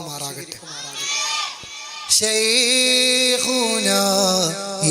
സ്വീകരിക്കുമാറാകട്ടെ ശൈഖുന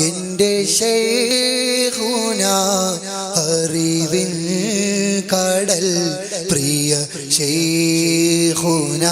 എന്റെ ശൈഖുന അറിവിൻ കടൽ പ്രിയ ശൈഖുന.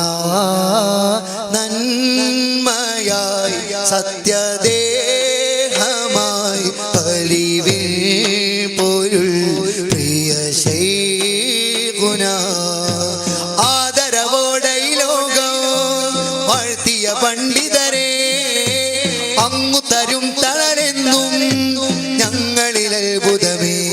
வாழ்த்திய பண்டித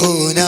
ഗുണ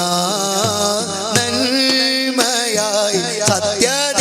നന്മയായി സത്യദേഹമായി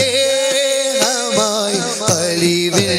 കലിവിൽ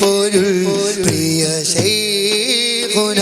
പൊരുൾ. പ്രിയ ശൈ ഗുണ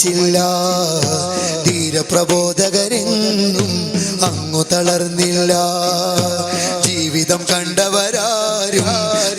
മരിച്ചില്ല ധീരപ്രബോധകരെന്നും അങ്ങു തളർന്നില്ല. ജീവിതം കണ്ടവരാരും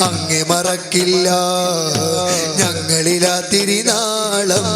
അങ്ങെ മറക്കില്ല. ഞങ്ങളിലാ തിരിനാളം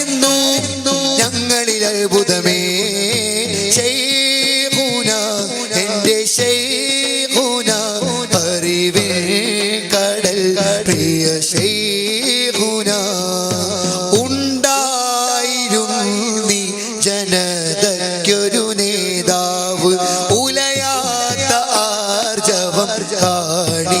കാളവം കാളി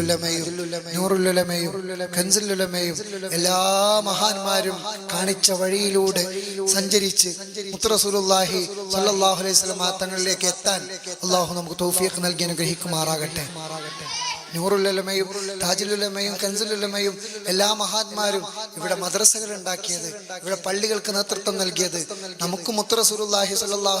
അഖിലുലമയും നൂറുലുലമയും കൻസിലുലമയും എല്ലാ മഹാന്മാരും കാണിച്ച വഴിയിലൂടെ സഞ്ചരിച്ച് മുത്തറസുലുല്ലാഹി സല്ലാഹു അലൈഹി സ്വലം തങ്ങളിലേക്ക് എത്താൻ അള്ളാഹു നമുക്ക് തോഫിയൊക്കെ നൽകി അനുഗ്രഹിക്കുമാറാകട്ടെ. മാറാകട്ടെ നൂറുലുലമയും താജുലുലമയും കൻസുലുലമയും എല്ലാ മഹാത്മാരും ഇവിടെ മദ്രസകൾ ഉണ്ടാക്കിയത് ഇവിടെ പള്ളികൾക്ക് നേതൃത്വം നൽകിയത്. നമുക്ക് മുത്തറസുറുല്ലാഹി സല്ലാഹു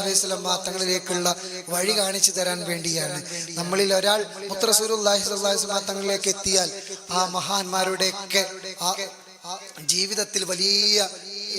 അലൈഹി സ്വലം തങ്ങളിലേക്കുള്ള വഴി കാണിച്ചു തരാൻ വേണ്ടിയാണ്. നമ്മളിൽ ഒരാൾ മുത്തറസുറുല്ലാഹി സല്ലാഹു സ്വലാ തങ്ങളിലേക്ക് എത്തിയാൽ ആ മഹാന്മാരുടെയൊക്കെ ആ ജീവിതത്തിൽ വലിയ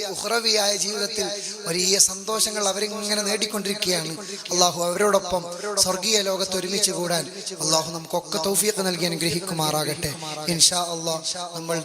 ഉഹ്റവിയായ ജീവിതത്തിൽ വലിയ സന്തോഷങ്ങൾ അവരിങ്ങനെ നേടിക്കൊണ്ടിരിക്കുകയാണ്. അള്ളാഹു അവരോടൊപ്പം സ്വർഗീയ ലോകത്ത് ഒരുമിച്ച് കൂടാൻ അള്ളാഹു നമുക്കൊക്കെ തൗഫീഖ് നൽകി അനുഗ്രഹിക്കുമാറാകട്ടെ. ഇൻഷാ അള്ളാഹ് നമ്മൾ